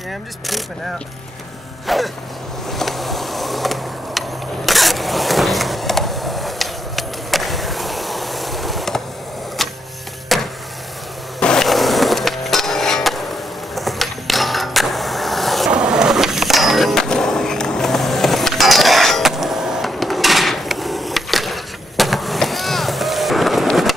Yeah, I'm just pooping out.